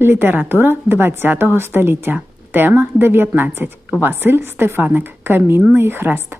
Література ХХ століття. Тема 19. Василь Стефаник. Камінний хрест.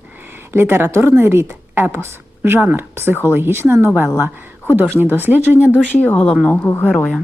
Літературний рід. Епос. Жанр психологічна новелла. Художні дослідження душі головного героя.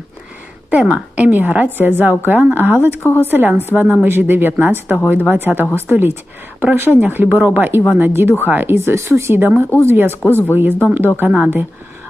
Тема еміграція за океан галицького селянства на межі 19 і 20 століть. Прощання хлібороба Івана Дідуха із сусідами у зв'язку з виїздом до Канади.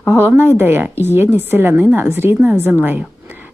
Головна ідея єдність селянина з рідною землею.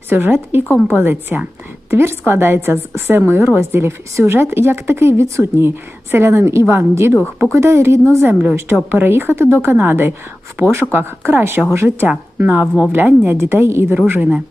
Сюжет і композиція. Твір складається з семи розділів. Сюжет як такий відсутній. Селянин Іван Дідух покидає рідну землю, щоб переїхати до Канади в пошуках кращого життя на вмовляння дітей і дружини.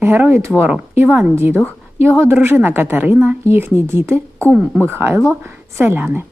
Герої твору Іван Дідух, його дружина Катерина, їхні діти, кум Михайло, селяни.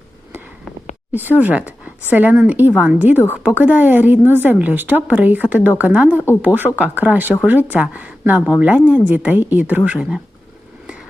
Сюжет. Селянин Іван Дідух покидає рідну землю, щоб переїхати до Канади у пошуках кращого життя на обмовляння дітей і дружини.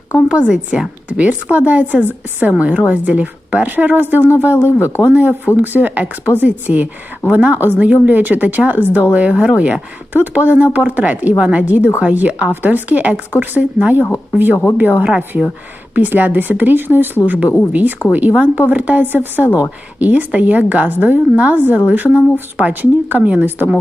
Композиція. Твір складається з семи розділів. Перший розділ новели виконує функцію експозиції. Вона ознайомлює читача з долею героя. Тут подано портрет Івана Дідуха й авторські екскурси на його в його біографію. Після десятирічної служби у війську Іван повертається в село і стає газдою на залишеному в спадщині кам'янистому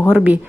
горбі.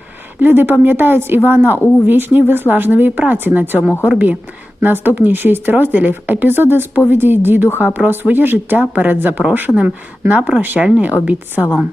Люди пам'ятають Івана у вічній виснажливій праці на цьому горбі. Наступні шість розділів епізоди сповіді дідуха про своє життя перед запрошеним на прощальний обід селом.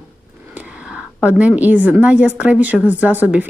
Одним із найяскравіших засобів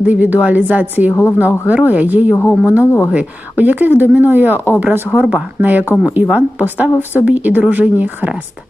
індивідуалізації головного героя є його монологи, у яких домінує образ горба, на якому Іван поставив собі і дружині хрест.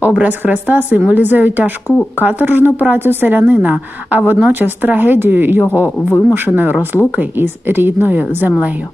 Образ хреста символізує тяжку каторжну працю селянина, а водночас трагедію його вимушеної розлуки із рідною землею.